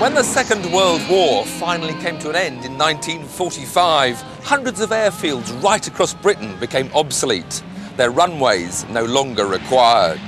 When the Second World War finally came to an end in 1945, hundreds of airfields right across Britain became obsolete. Their runways no longer required.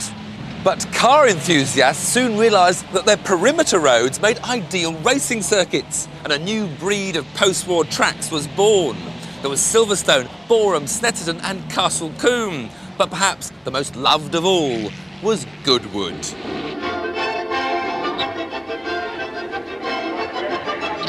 But car enthusiasts soon realised that their perimeter roads made ideal racing circuits, and a new breed of post-war tracks was born. There was Silverstone, Boreham, Snetterton and Castle Combe, but perhaps the most loved of all was Goodwood.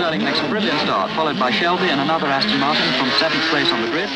Stirling makes a brilliant start, followed by Shelby and another Aston Martin from seventh place on the grid.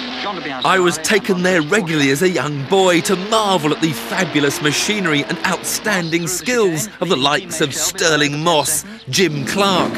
I was taken there regularly as a young boy to marvel at the fabulous machinery and outstanding skills of the likes of Stirling Moss, Jim Clark,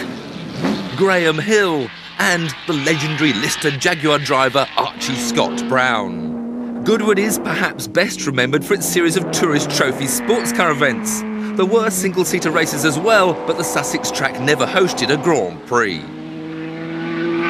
Graham Hill, and the legendary Lister Jaguar driver Archie Scott Brown. Goodwood is perhaps best remembered for its series of tourist trophy sports car events. There were single-seater races as well, but the Sussex track never hosted a Grand Prix.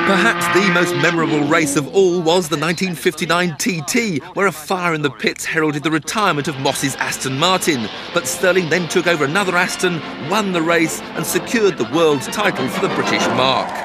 Perhaps the most memorable race of all was the 1959 TT, where a fire in the pits heralded the retirement of Moss's Aston Martin. But Stirling then took over another Aston, won the race, and secured the world's title for the British marque.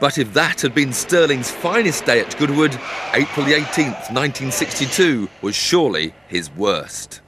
But if that had been Stirling's finest day at Goodwood, April the 18th, 1962 was surely his worst.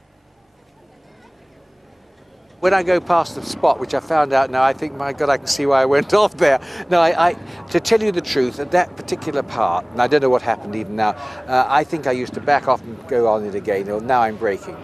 When I go past the spot, which I found out now, I think, my God, I can see why I went off there. No, I, I to tell you the truth, at that particular part, and I don't know what happened even now, uh, I think I used to back off and go on it again. or Now I'm braking.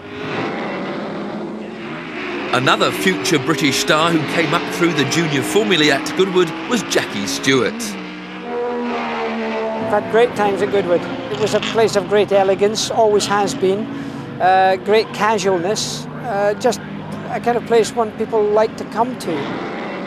Another future British star who came up through the junior formulae at Goodwood was Jackie Stewart. I've had great times at Goodwood. It was a place of great elegance, always has been, uh, great casualness, uh, just a kind of place one people like to come to.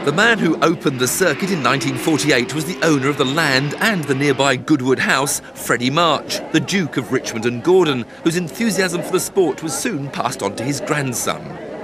The man who opened the circuit in 1948 was the owner of the land and the nearby Goodwood House, Freddie March, the Duke of Richmond and Gordon, whose enthusiasm for the sport was soon passed on to his grandson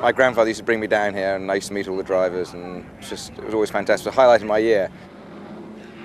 my grandfather used to bring me down here and I used to meet all the drivers and just, it was always fantastic. It highlighted my year.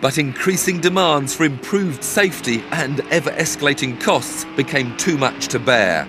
But increasing demands for improved safety and ever escalating costs became too much to bear.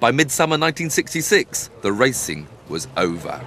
By midsummer 1966, the racing was over.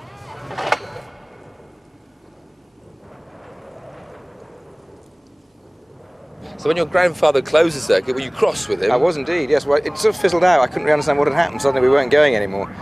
So when your grandfather closed the circuit, were you cross with him? I was indeed, yes. Well, it sort of fizzled out. I couldn't really understand what had happened. Suddenly we weren't going anymore.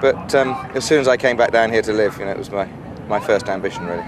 But um, as soon as I came back down here to live, you know, it was my, my first ambition, really.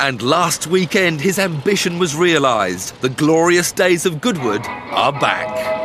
And last weekend, his ambition was realised. The glorious days of Goodwood are back.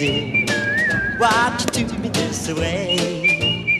Why'd you do me this way?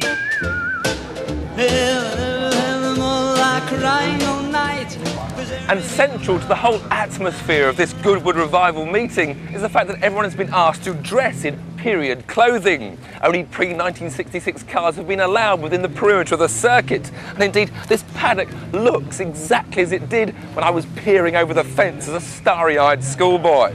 And central to the whole atmosphere of this Goodwood Revival meeting is the fact that everyone has been asked to dress in period clothing. Only pre-1966 cars have been allowed within the perimeter of the circuit. And indeed, this paddock looks exactly as it did when I was peering over the fence as a starry-eyed schoolboy.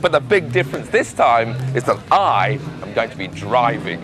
But the big difference this time is that I am going to be driving.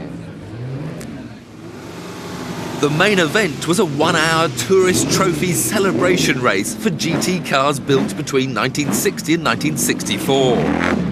The main event was a one-hour Tourist Trophy celebration race for GT cars built between 1960 and 1964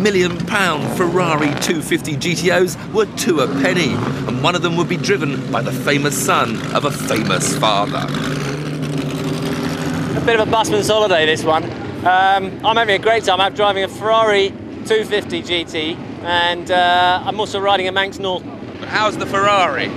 million pound Ferrari 250 GTOs were two a penny, and one of them would be driven by the famous son of a famous father. A bit of a busman's holiday, this one. Um, I'm having a great time. I'm driving a Ferrari 250 GT, and uh, I'm also riding a Manx Norton. But how's the Ferrari?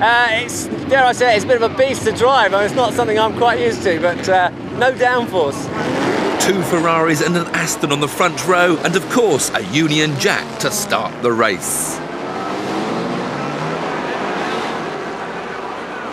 Uh, it's, dare I say, it's a bit of a beast to drive. I mean, it's not something I'm quite used to, but uh, no downforce two Ferraris and an Aston on the front row, and of course a Union Jack to start the race.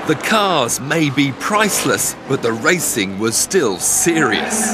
The cars may be priceless, but the racing was still serious.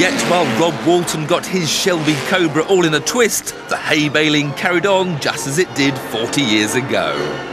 Yet while Rob Walton got his Shelby Cobra all in a twist, the hay baling carried on just as it did 40 years ago.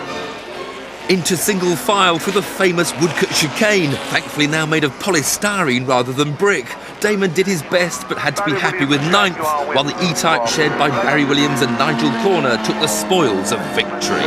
Into single file through the famous Woodcote chicane, thankfully now made of polystyrene rather than brick. Damon did his best but had to be happy with ninth, while the E-Type shared by Barry Williams and Nigel Corner took the spoils of victory.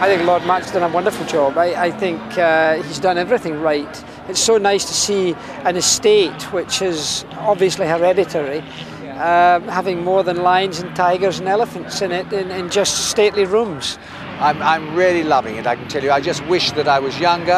I think Lord March's done a wonderful job. I, I think uh, he's done everything right. It's so nice to see an estate which is obviously hereditary, uh, having more than lions and tigers and elephants in it in, in just stately rooms. I'm, I'm really loving it, I can tell you. I just wish that I was younger.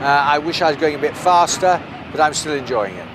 Uh, I wish I was going a bit faster, but I'm still enjoying it.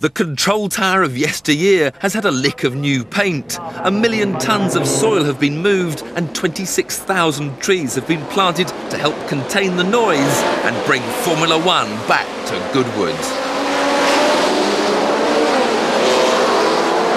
The control tower of yesteryear has had a lick of new paint. A million tonnes of soil have been moved and 26,000 trees have been planted to help contain the noise and bring Formula One back to Goodwood.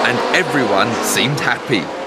And everyone seemed happy.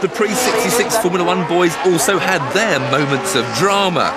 The pre-66 Formula One boys also had their moments of drama.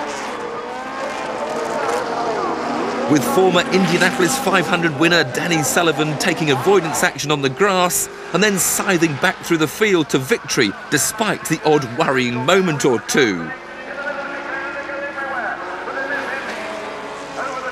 With former Indianapolis 500 winner Danny Sullivan taking avoidance action on the grass and then scything back through the field to victory despite the odd worrying moment or two.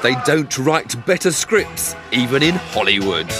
They don't write better scripts, even in Hollywood.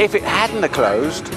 If it hadn't closed,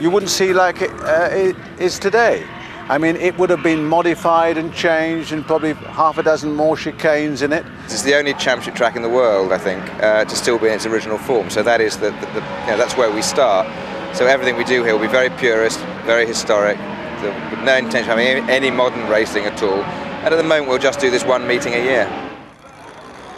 you wouldn't see like it, uh, it is today. I mean, it would have been modified and changed and probably half a dozen more chicanes in it. It's the only championship track in the world, I think, uh, to still be in its original form. So that is the, the, the you know, that's where we start. So everything we do here will be very purist, very historic, with no intention of having any modern racing at all. And at the moment, we'll just do this one meeting a year.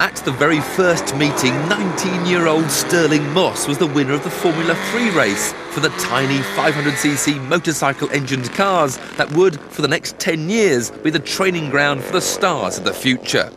At the very first meeting, 19-year-old Stirling Moss was the winner of the Formula 3 race for the tiny 500cc motorcycle-engined cars that would, for the next 10 years, be the training ground for the stars of the future.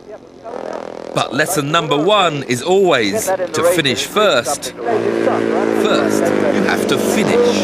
But lesson number one is always to finish first. First, you have to finish.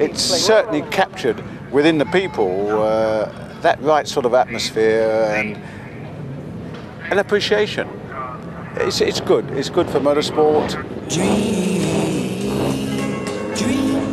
It's certainly captured within the people uh, that right sort of atmosphere and an appreciation. It's, it's good. It's good for motorsport.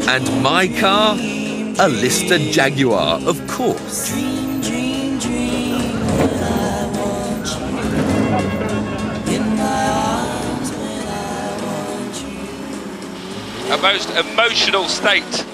And my car? A Lister Jaguar, of course. A most emotional state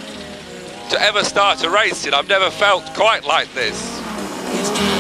to ever start a race in. I've never felt quite like this.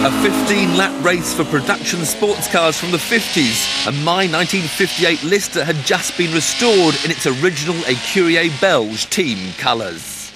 A 15-lap race for production sports cars from the 50s, and my 1958 Lister had just been restored in its original Écurie Belge team colours.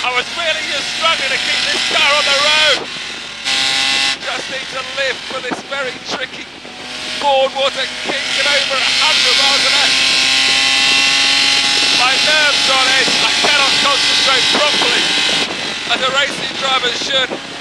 I was really just struggling to keep this car on the road. Just need to live for this very tricky Ford Water King at over 100 miles an hour. My nerves on edge. I cannot concentrate properly as a racing driver should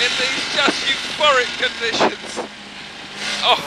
in these just euphoric conditions. Oh.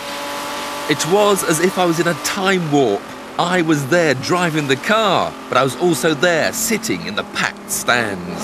It was as if I was in a time warp. I was there driving the car, but I was also there sitting in the packed stands.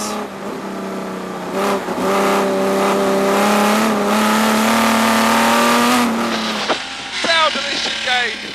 Down to this chicane,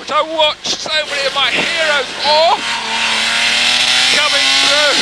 which I watched so many of my heroes off, coming through,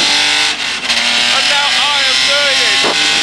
and now I am doing it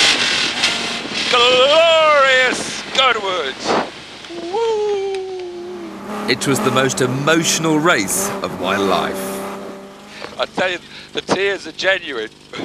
glorious Goodwood. Woo! It was the most emotional race of my life. I tell you, the tears are genuine.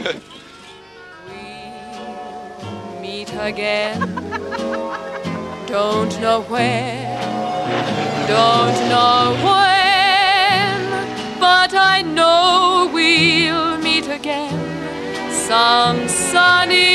we meet again. don't know where, don't know when, but I know we'll meet again some sunny day.